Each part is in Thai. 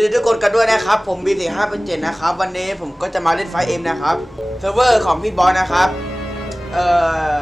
สวัสดีทุกคนกันด้วยนะครับ ผม B45 เป็น7นะครับ วันนี้ผมก็จะมาเล่นไฟเอ็มนะครับ เซิร์ฟเวอร์ของพี่บอสนะครับ เอ่อ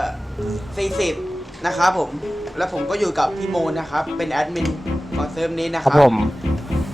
40 นะครับผม แล้วผมก็อยู่กับพี่โมนะครับ เป็นแอดมินของเซิร์ฟนี้นะคครัรับบผม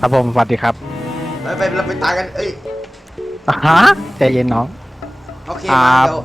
ครับผมสวัสดีครับไปไปเราไปตายกัน เอ้ย อะฮะใจเย็นน้อง โอเคครัมาบ เดี๋ยว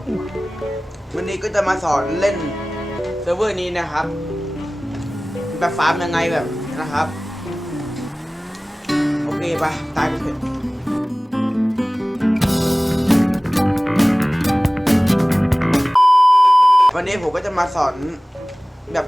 วันนี้ก็จะมาสอนเล่นเซิร์ฟเวอร์นี้นะครับแบบฟาร์มยังไงแบบนะครับโอ เคไปตายกันเถอะวันนี้ผมก็จะมาสอนแบบ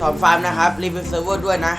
สอนฟาร์มนะครับรีวิวเซิร์ฟเวอร์ด้วยนะ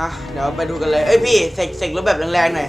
นะเดี๋ยวไปดูกันเลยเอ้ยพี่เสกเสกรถแบบแรงๆหน่อย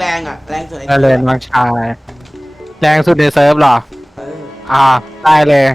แรงๆอะแรงสุดในได้เลยน้องชายแรงสุดในเซิร์ฟเหรอ เอออ่า ได้เลย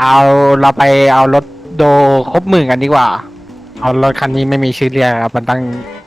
เอาเราไปเอารถโดครบหมื่นกันดีกว่า เอารถคันนี้ไม่มีชื่อเรียกครับมันต้อง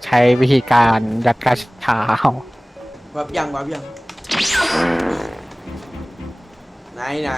ใช้วิธีการยัดกระเช้าวับยังวับยัง ไหนไหน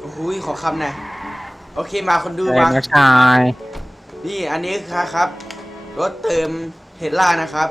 โอ้โหขอคำหน่อยโอเคมาคนดูเลยมาน้องชายนี่อันนี้ครับครับ รถเติมเทสลานะครับ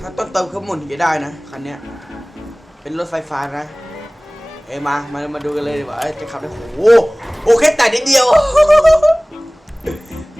ถ้าต้องเติมเครื่องหมุนถึงจะได้นะคันเนี้ย เป็นรถไฟฟ้านะเอ้ยมา มา มาดูกันเลยดีกว่าเอ้ยจะขับได้โอ้โหโอเคแต่นิดเดียว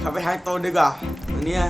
ขับไปทางตรงดีกว่าอันนี้ย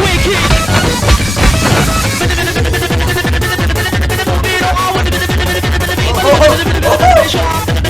เร็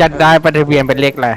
ยัดได้ปฏิเวียนเป็นเลขอะไร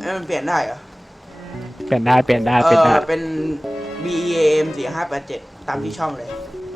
เอ้ยมันเปลี่ยนได้เหรอเปลี่ยนได้เปลี่ยนได้เอเปลี่ยนได้อเป็น B E A M สี่ห้าแปดเจ็ดตามที่ช่องเลย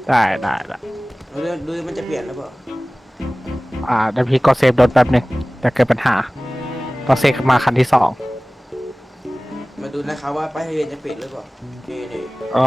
ได้ได้ได้ดูดิดูดิมันจะเปลี่ยนหรือเปล่าอ่าเดี๋ยวพี่ก็เซฟรถแป๊บหนึงจะเกิดปัญหาต้องเซฟมาคันที่สองมาดูนะครับว่าป้ายทะเบียนจะเปลี่ยนหรือเปล่าโอเคนี่อ๋อ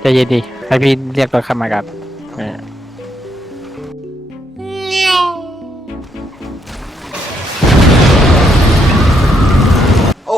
ใจเย็นดีให้พี่เรียกรถคันมากันเออ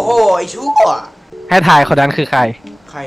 โอ้โหไอชั่วให้ทายคนนั้นคือใคร ใคร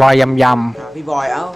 วอยยำยอ่าพี่บอยเอ้า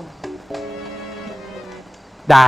ำด่า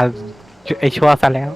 ไอชั่วซะแล้ว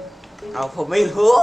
เอาผมไม่รู้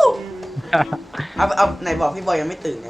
เอาเอาไหนบอกพี่บอยยังไม่ตื่นไง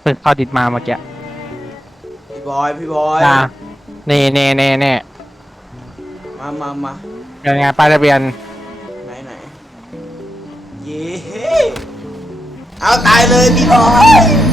เพิ่งเข้าดิดมาเมื่อกี้พี่บอยพี่บอยด่าเน่เน่เน่เน่มามามายังไงป้ายทะเบียนไหนไหนเย้เอาตายเลยพี่บอย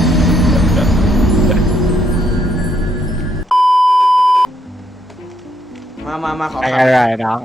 มามามาขออะไรขับอะไรน้อง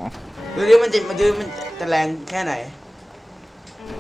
ดูดิมันจะมันดูมันจะแรงแค่ไหน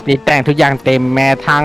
นี่แต่งทุกอย่างเต็มแม้ทั้ง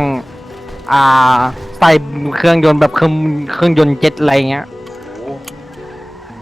อ่าใส่เครื่องยนต์แบบเครื่องเครื่องยนต์เจ็ตอะไรเงี้ย โอ้โห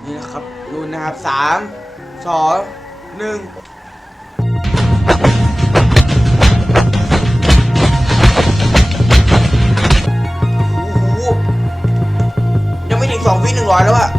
นี่นะครับดูนะครับสามสองหนึ่งโอ้โหยังไม่ถึงสองวิหนึ่งร้อยแล้วอะ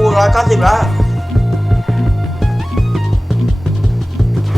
โอ้ร้อยเก้าสิบแล้ว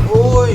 โอ้ย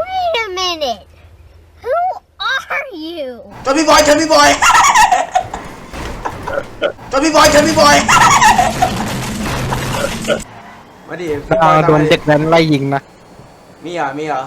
Wait a minute. Who are you? จนพี่บอยเชิญพี่บอยจนพี่บอยเชิญพี่บอยมาดิพี่บอ่าอยโดนเด็กแว้นไล่ยิงนะ มีเหรอมีเหรอ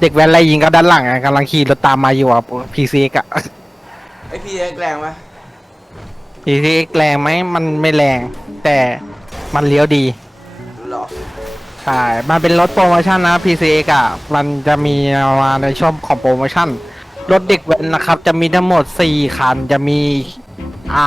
เด็กแว้นไล่ยิงก็ด้านหลังอะกำลังขี่รถตามมาอยู่อะพีซีกอะไอพี่เล็กแรงปะพี ซีแรงไหมมันไม่แรง แต่มันเลี้ยวดีหรอใช่ มันเป็นรถโปรโมชั่นนะ PCX อะ มันจะมีมาในช่วงของโปรโมชั่น รถเด็กแว้นนะครับ จะมีทั้งหมด 4 คัน จะมี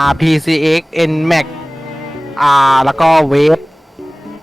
R PCX NMAX R แล้วก็เวฟ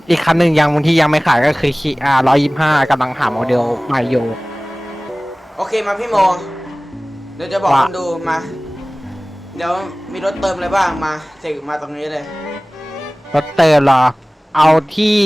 อีกคันหนึ่งยังที่ยังไม่ขายก็คือ R 125กำลังหาโมเดลใหม่อยู่ โอเคมาพี่โม เดี๋ยวจะบอกว่า คนดูมา เดี๋ยวมีรถเติมอะไรบ้างมาเสกมาตรงนี้เลย รถเติมเหรอ เอาที่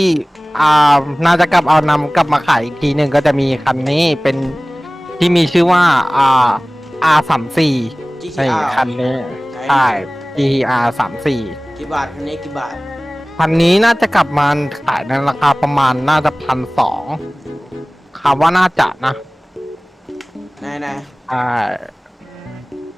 อ่าน่าจะกลับเอานำกลับมาขายอีกทีหนึ่งก็จะมีคันนี้เป็นที่มีชื่อว่าอ่า R 3 4ใช่ GTR คันนี้ไหนใช่ GTR สามสี่กี่บาทคันนี้กี่บาทคันนี้น่าจะกลับมาขายในราคาประมาณน่าจะพันสองคำว่าน่าจะนะ ไหนไหนใช่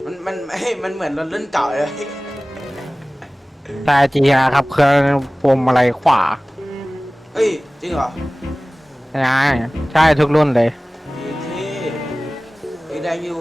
มันมันเฮ้ยมันเหมือนรถรุ่นเก่าเลยแต่ GTR ครับเครื่องพวงมาลัยขวาเฮ้ยจริงเหรอใช่ใช่ทุกรุ่นเลยดีที่เฮ้ยได้อยู่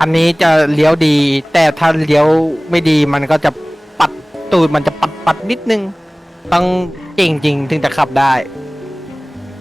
อันนี้จะเลี้ยวดี แต่ถ้าเลี้ยวไม่ดีมันก็จะปัดตูดมันจะปัดปัดนิดนึง ต้องเก่งจริงถึงจะขับได้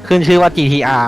ขึ้นชื่อว่า GTR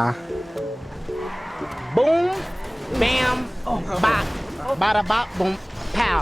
Boom, bam, bop, bada bop, boom, pow.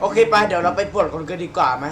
โอเคไปเดี๋ยวเราไปปวดคนกันดีกว่าไหม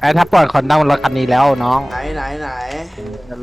ไอ้ถ้าปล่อยคนนั่งบนรถคันนี้แล้วน้อง ไหนไหนไหน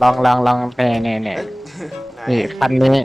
ลองลองลองเน่เน่เน่ไหนนี่คันนี้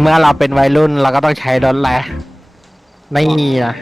เมื่อเราเป็นวัยรุ่นเราก็ต้องใช้รถแหละไม่มีนะ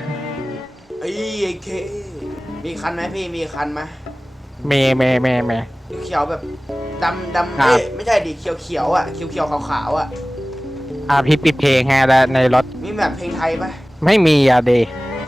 ไอ้ไอ้เคมีคันไหมพี่มีคันไหมเมเมเมเมเขียวแบบดำดำครับเอ้ยไม่ใช่ดิเขียวเขียวๆอะเขียวเขียวขาวขาวๆอะ อะพี่ปิดเพลงให้แล้วในรถมีแบบเพลงไทยปะไม่มีอะเด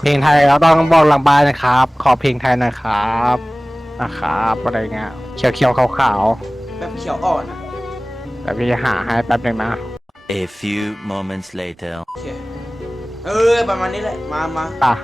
เพลงไทยเราต้องบอกหลังบ้านนะครับ ขอเพลงไทยหนะครับนะครับอะไรเงี้ยเขียวเขียวขาวขาวแบบเขียวอ่อนอะๆแต่พี่จะหาให้แป๊บหนึงนะ A few moments later. โอเคเออประมาณนี้แหละมามาป่ะ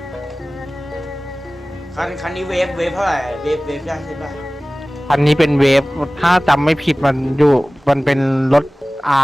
คันคันนี้เวฟเวฟเท่าไหร่เวฟเวฟได้ใช่ปะอันนี้เป็นเวฟถ้าจำไม่ผิดมันอยู่มันเป็นรถอา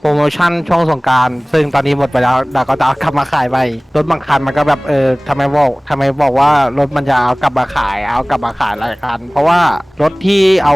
โปรโมชั่นช่วงสงการซึ่งตอนนี้หมดไปแล้วเดี๋ยวก็จะเอากลับมาขายไปรถบางคันมันก็แบบเออทำไมบอกทำไมบอกว่ารถมันจะเอากลับมาขายเอากลับมาขายหลายคัน เพราะว่ารถที่เอา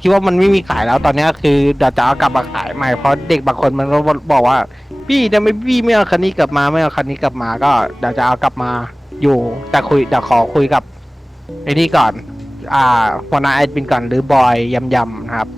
ที่ว่ามันไม่มีขายแล้วตอนนี้คือเดี๋ยวจะเอากลับมาขายใหม่เพราะเด็กบางคนมันก็บอกว่า พี่ทำไมพี่ไม่เอาคันนี้กลับมาไม่เอาคันนี้กลับมาก็เดี๋ยวจะเอากลับมาอยู่แต่คุยเดี๋ยวขอคุยกับไอ้นี่ก่อน อ่าหัวหน้าแอดมินก่อนหรือบอยยำยำๆนะครับ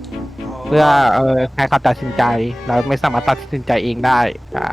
เพื่อเออให้เขาตัดสินใจ เราไม่สามารถตัดสินใจเองได้ได้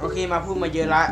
โอเคมาพูดมาเยอะละ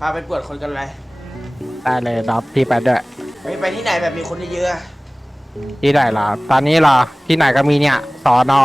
พาไปปวดคนกันเลยได้เลยรับพี่ไปด้วยไปไปที่ไหนแบบมีคนเยอะๆอะที่ไหนล่ะตอนนี้ล่ะที่ไหนก็มีเนี่ยสอนอ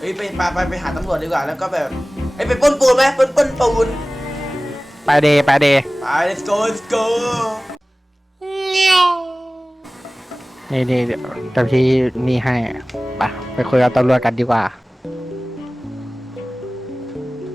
เฮ้ยไปไปไปไปหาตำรวจดีกว่าแล้วก็แบบเฮ้ยไปปล้นปูนไหมปล้นปล้นปูนไปเดย์ไปเดย์ไป let's go let's go นี่นี่เดี๋ยวแต่พี่นี่ให้ไปไปคุยกับตำรวจกันดีกว่า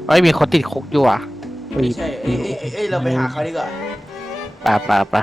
เอ้ยมีคนติดคุกอยู่อะเฮ้ยไม่ใช่เอ้ยเอ้ยเอ้ยเอ้ยเราไปหาเขาดีกว่าไปไปไป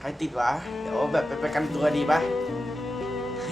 ใครติดวะเดี๋ยวแบบไปประกันตัวดีปะ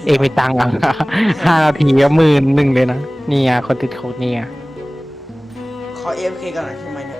เอกมีตังค์อะ ห้านาทีก็หมื่นหนึ่งเลยนะนี่อะคนติดคุกนี่อะขอ AFK กันหน่อยใช่ไหมเนี่ย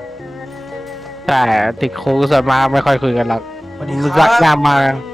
แต่ติดคุกส่วนมากไม่ค่อยคุยกันหรอกสวัสดีรัครักบยามมาส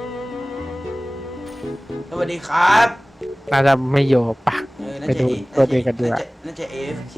วัสดีครับ น่าจะไม่อยู่ปะ เออน่าไปจะดูตัวเองกันดีกว่าาจะน่าจะ AFK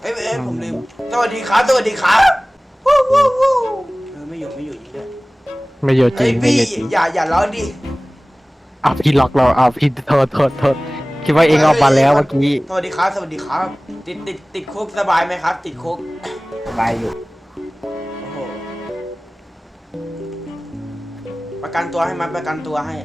เอ้ยเอ้ยผมลืม สวัสดีครับ สวัสดีครับวู้วู้วู้เออไม่อยู่ไม่อยู่จริงด้วยไม่อยู่จริเฮ้ยงไม่พี่อยู่จริงอย่าอย่าร้องดิ เอาพี่ล็อกเราเอาพี่โทษโทษโทษคิดว่าเองออกมาแล้วเมื่อกี้สวัสดีครับ สวัสดีครับ ติดติดติดคุกสบายไหมครับ ติดคุก สบายอยู่ โอ้โห ประกันตัวให้มาประกันตัวให้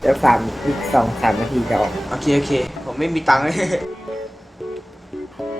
เดี๋ยวสามอีกสองสามนาทีจะออกโอเค โอเค ผมไม่มีตังค์เลย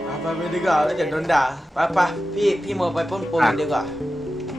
ไปไปไปดีกว่าแล้วเดี๋ยวโดนด่าไปไปพี่พี่โมไปปล้นปูนอะดีกว่า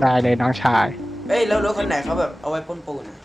ได้เลยน้องชายเอ้ยแล้วรถคันไหนเขาแบบเอาไว้ปล้นปูนอะ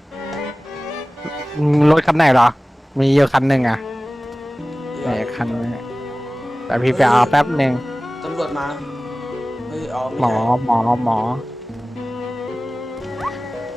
อืมรถคันไหนเหรอ มีเยอะคันหนึ่งอะไหนคันนึงแต่พี่ไปเอาแป๊บหนึ่งตำรวจมาเฮ้ยอ๋อไม่หมอใช่หมอหมอ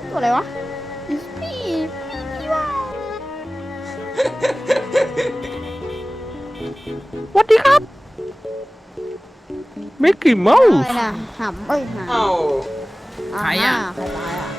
ตัวอะไรวะพี่พี่ว่าส วัสดีครับมิกกี้เมาอะไรส์นะหำเอ้ยหำเอ้าอ่าใครอะใครตายอะ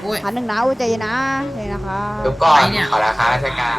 โอ้ย พันหนึ่งนะอุ้ยใจเย็นนะใจเย็นนะคะดูก่อน ไปเนี่ย ขอราคาราชการ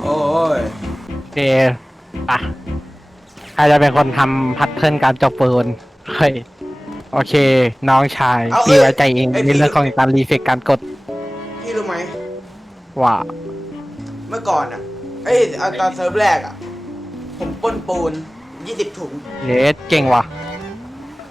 โอ้ยโอเคอะใครจะเป็นคนทำพัดเทิร์นการจบปืนเฮ้ยโอเค น้องชายพี่ไว้ใจเองในเรื่องของการรีเฟกการกดพี่รู้ไหมว่า เมื่อก่อนอะเอ้ยเอาตอนเซิร์ฟแรกอะ ผมปล้นปูนยี่สิบถุง เลสเก่งว่ะ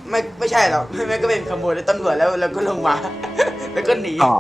ไม่ไม่ใช่หรอกไม่ไม่ก็เป็นขโมยในตำรวจแล้วแล้วก็ลงมา แล้วก็หนีอ๋อ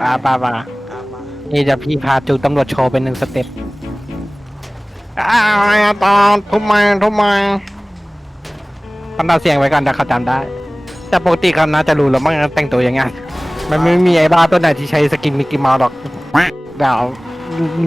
ปาปาปาอะมานี่จะพี่พาจูตำรวจโชว์เป็นหนึ่งสเต็ปอ้าวตอนทำไมทำไมคันดาเสียงไว้ก่อนแต่เขาจำได้ แต่ปกติเขาน่าจะรู้แล้วมั้งแต่งตัวยังไง มันไม่มีไอ้บ้าตัวไหนที่ใช้สกินมิกกี้เมาส์หรอกเดี๋ยว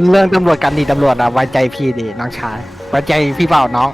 เรื่องตำรวจกันดีตำรวจอะไว้ใจพี่ดีน้องชายไว้ใจพี่เปล่าน้อง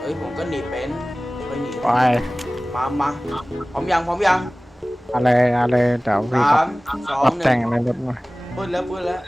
เอ้ยผมก็หนีเป็นไปหนีไปมามาพร้อมยังพร้อมยังอะไรอะไรเดี๋ยวพี่สาครับมสองรับหนึ่แต่งงอะไรรถมาพูดแล้วพูดแล้ว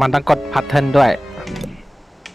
มันต้องกดพัทเทิร์นด้วย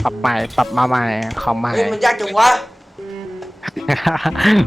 ปรับใหม่ปรับมาใหม่เขาใหม่ เฮ้ยมันยากจังวะ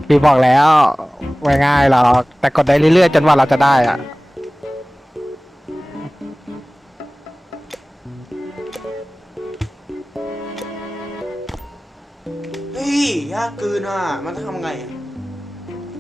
พี่บอกแล้วไม่ง่ายหรอกแต่กดได้เรื่อยๆจนว่าเราจะได้อะ นอะ มันต้องทำไงอะ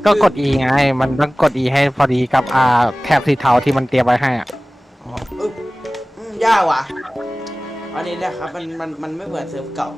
ก็กด E ไง มันต้องกด E ให้พอดีกับอ่าแถบสีเทาที่มันเตรียมไว้ให้อะอ๋ออึ๊บอืมยากว่ะ อันนี้นะครับ มัน มัน มันไม่เหมือนเซิร์ฟเก่า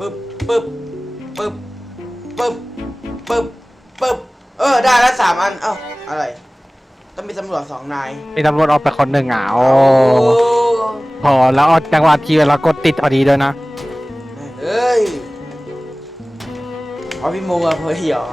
ปึ๊บ ปึ๊บ ปึ๊บ ปึ๊บ ปึ๊บ ปึ๊บ เออ ได้แล้วสามอัน เอ้า อะไร ต้องมีตำรวจสองนาย มีตำรวจออกไปคนหนึ่งอะโอ้โอ้ พอแล้วเอาจังหวะที่เรากดติดพอดีด้วยนะ เอาพี่โมกับเพื่อเหรอ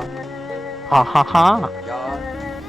ฮ่าฮ่าฮ่ายอด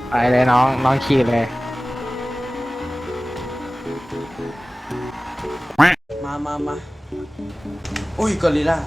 ไปเลยน้องน้องขี่เลย มามามาอุ้ยกอริลล่า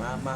มามา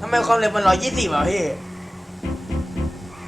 ทำไมความเร็วมันร้อยยี่สิบอะพี่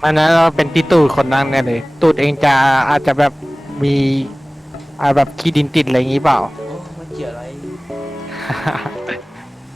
อันนั้นเราเป็นที่ตูดคนนั่งเนี่ยเลย ตูดเองจะอาจจะแบบมี อ่าแบบขี้ดินติดอะไรอย่างงี้เปล่า โอ้มันเกี่ยวอะไร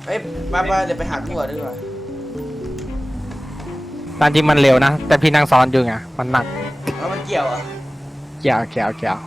เอ้ยไปไปเดี๋ยวไปหาทั่วดีกว่าตอนที่มันเร็วนะ แต่พี่นั่งซ้อนอยู่ไงมันหนักแล้วมันเกี่ยวอะเกี่ยวเกี่ยวเกี่ยว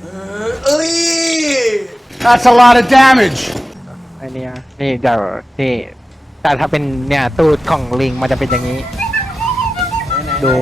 เออเอ้ย That's a lot of damage. ไอเนี้ยนี่เดี๋ยวนี่แต่ถ้าเป็นเนี่ยตูดของลิงมันจะเป็นอย่างนี้ไหนๆๆ ดู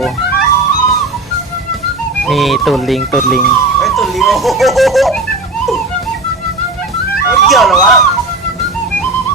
นี่ตูดลิงตูดลิง ไอ้ยตุ่นลิงโอ้โหมันเกี่ยวเหรอวะ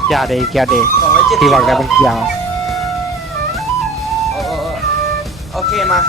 เกี่ยวเดย์เกี่ยวเดย์สองร้อยเจ็ดสิบที่บอกได้เป็นเกี่ยวโอ้โอ้โอ้โอเคมา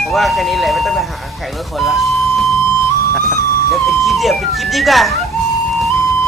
เพราะว่าแค่นี้แหละไม่ต้องไปหาแข่งรถคนละเดี๋ยวเป็นคลิปเดียวเป็นคลิปดีกว่า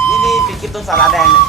นี่นี่เป็นคลิปตรงสาราแดงเนี่ย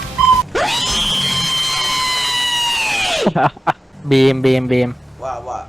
บีมบีมบีม ว่าว่า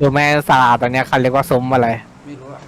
ดูแม่สาราตอนเนี้ยเขาเรียกว่าซุ้มอะไรไม่รู้อะ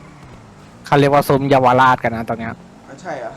เขาเรียกว่าซุ้มเยาวราชกันนะตอนเนี้ยอะใช่เหรอ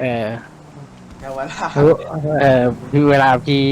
เออแกวันละเออพี่เวลาพี่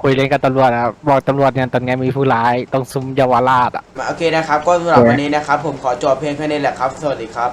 คุยเล่นกับตำรวจอะบอกตำรวจเนี่ยตอนเนี้ยมีผู้ร้ายตรงซุ้มเยาวราชอะมาโอเคนะครับ ก็สำหรับโอเควันนี้นะครับ ผมขอจบเพียงแค่นี้แหละครับ สวัสดีครับ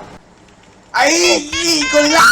ไอ้กอริลล่า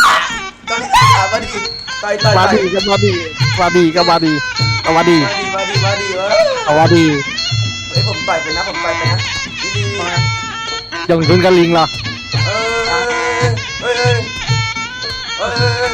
กอริลล่ามาดิต่อยต่อยมาต่อยดีก็มาดีมาดีก็มาดีก็มาดีมาดิมาดิมาดิเว้ยก็มาดีเฮ้ ยผมต่อยไปนะผมต่อยไปนะดีดียงทุนกับลิงเหรอเออเอ้ยเอ้ยเอ้ยเอ้ยเอ้ย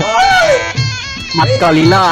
เอ้ยหมัดกอริลล่า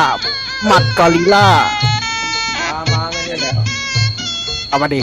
หมัดกอริลล่ามามาไม่ได้แล้วเอามาดี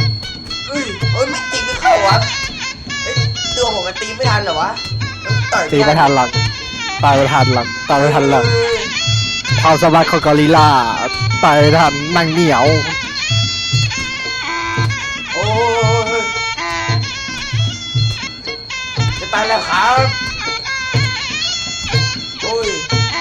เอ้ยเอ้ยไม่ตีไม่เข้าวะเอ้ยตัวผมมันตีไม่ทันเหรอวะต่อยตีไม่ทันหรอกตายไม่ทันหรอกตายไม่ทันหรอกความสามารถของกอริลล่าตายไม่ทันนั่งเหนียว ตายแล้วครับโอ้ยเอ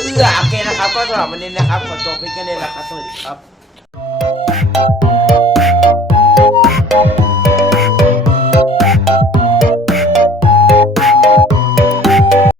อโอเคนะครับ ก็สำหรับวันนี้นะครับ ขอจบเพียงแค่นี้และครับ สวัสดีครับ